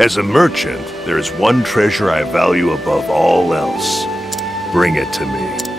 As a merchant, there is one treasure I value above all else. Bring it to me.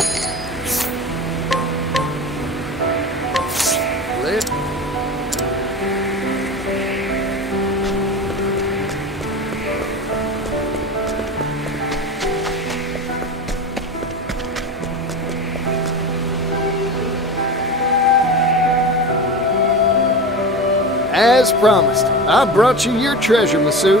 As promised, I brought you your treasure, Masoud.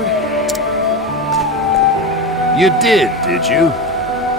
You did, did you?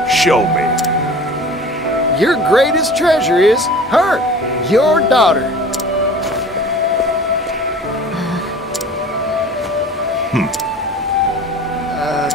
Show me. Your greatest treasure is her, your daughter. Uh.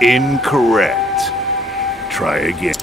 Incorrect. Try again.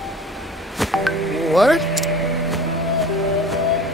What?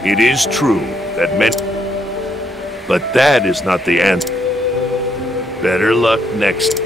It is true that men... But that is not the answer. Better luck next.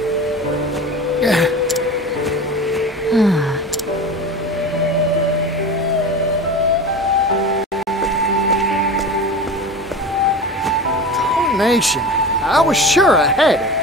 Nation. I was sure I had it.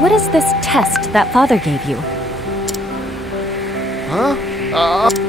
What is this test that father gave you? Huh? Uh,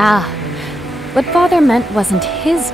Ah, what father meant wasn't his.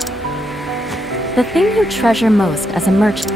The thing you treasure most as a merchant.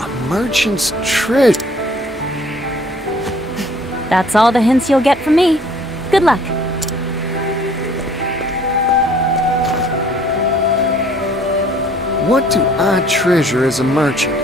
a merchant's treasure. That's all the hints you'll get from me. Good luck. What do I treasure as a merchant?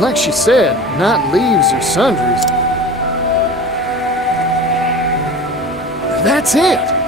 Like she said, not leaves or sundries. That's it.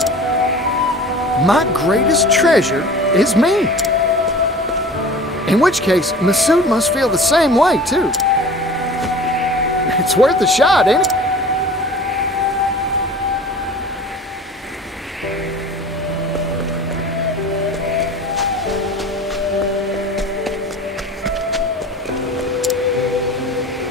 My greatest treasure is me. In which case, Masoud must feel the same way, too. It's worth a shot, ain't it?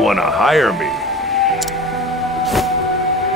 Want to hire me.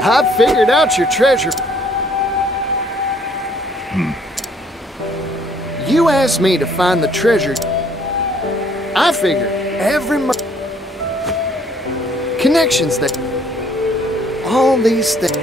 I've figured out your treasure. Hmm. You asked me to find the treasure. I figured every connections that all these things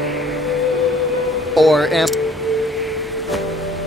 or am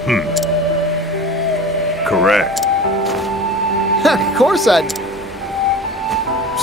Hmm. Correct. of course I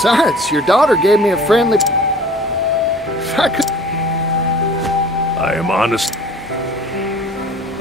Besides, your daughter gave me a friendly if I could I am honest.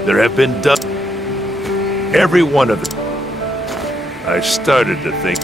There have been do- every one of them. I started to think.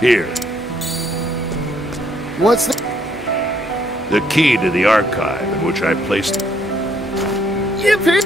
Here, What's the the key to the archive in which I placed. Yippee!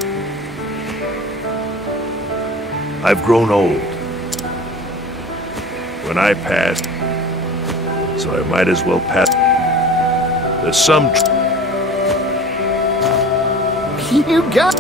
I've grown old. When I passed, so I might as well pass. There's some. You got